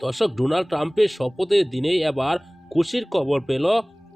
দর্শক ডোনাল্ড ট্রাম্পের শপথের দিনেই এবার খুশির খবর পেল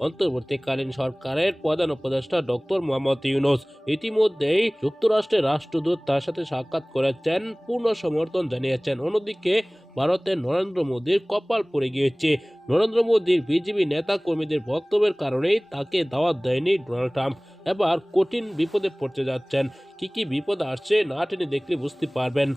অন্তর্বর্তীকালীন সরকারের প্রধান উপদেষ্টা ডক্টর মোহাম্মদ ইউনুস ইতিমধ্যেই যুক্তরাষ্ট্রের রাষ্ট্রদূত তার সাথে সাক্ষাৎ করেছেন, পূর্ণ সমর্থন জানিয়েছেন। অন্যদিকে, ভারতের নরেন্দ্র মোদীর কপাল পড়ে গিয়েছে। নরেন্দ্র মোদীর বিজেপি নেতা কর্মীদের বক্তব্যের কারণেই তাকে দাওয়াত দেয়নি ডোনাল্ড ট্রাম্প। এবার কঠিন বিপদে পড়তে যাচ্ছেন। কি কি বিপদ আসছে না টেনে দেখলে বুঝতে পারবেন।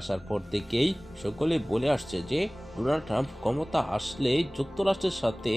আসার পর থেকেই সকলে বলে আসছে যে, ডোনাল্ড ট্রাম্প ক্ষমতা আসলে যুক্তরাষ্ট্রের সাথে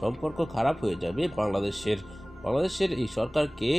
সম্পর্ক খারাপ হয়ে যাবে বাংলাদেশের বাংলাদেশের এই সরকারকে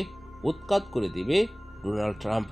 উৎখাত করে দিবে ডোনাল্ড ট্রাম্প।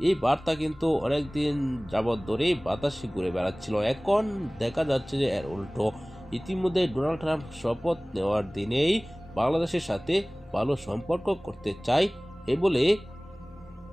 এই বার্তা কিন্তু অনেকদিন যাবৎ ধরেই বাতাসে ঘুরে বেড়াচ্ছিল। এখন দেখা যাচ্ছে যে এর উল্টো। ইতিমধ্যে ডোনাল্ড ট্রাম্প শপথ নেওয়ার দিনেই বাংলাদেশের সাথে ভালো সম্পর্ক করতে চায় এ বলে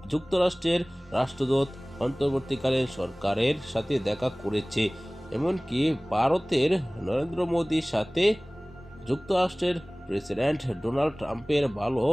যুক্তরাষ্ট্রের রাষ্ট্রদূত অন্তর্বর্তীকালীন সরকারের সাথে দেখা করেছে। এমনকি ভারতের নরেন্দ্র মোদীর সাথে যুক্তরাষ্ট্রের প্রেসিডেন্ট ডোনাল্ড ট্রাম্পের ভালো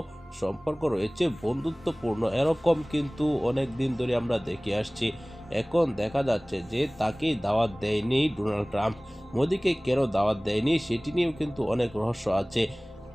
সম্পর্ক রয়েছে, বন্ধুত্বপূর্ণ, এরকম কিন্তু অনেক দিন ধরে আমরা দেখে আসছি। এখন দেখা যাচ্ছে যে তাকেই দাওয়াত দেয়নি ডোনাল্ড ট্রাম্প। মোদিকে কেন দাওয়াত দেয়নি সেটি নিয়েও কিন্তু অনেক রহস্য আছে।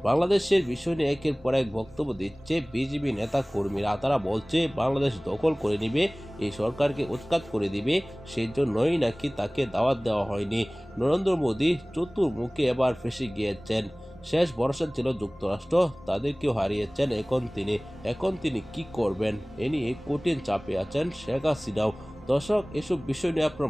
বাংলাদেশের বিষয় নিয়ে একের পর এক বক্তব্য দিচ্ছে বিজেপি নেতা কর্মীরা। তারা বলছে, বাংলাদেশ দখল করে নিবে, এই সরকারকে উৎখাত করে দিবে সেই জন্যই নাকি তাকে দাওয়াত দেওয়া হয়নি। নরেন্দ্র মোদী চতুর্মুখে এবার ফেসে গিয়েছেন। শেষ ভরসা ছিল যুক্তরাষ্ট্র, তাদেরকেও হারিয়েছেন এখন তিনি। এখন তিনি কি করবেন? এ নিয়ে কঠিন চাপে আছেন শেখ হাসিনাও। দর্শক, এসব বিষয় নিয়ে আপনার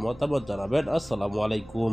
মতামত জানাবেন। আসসালামু আলাইকুম।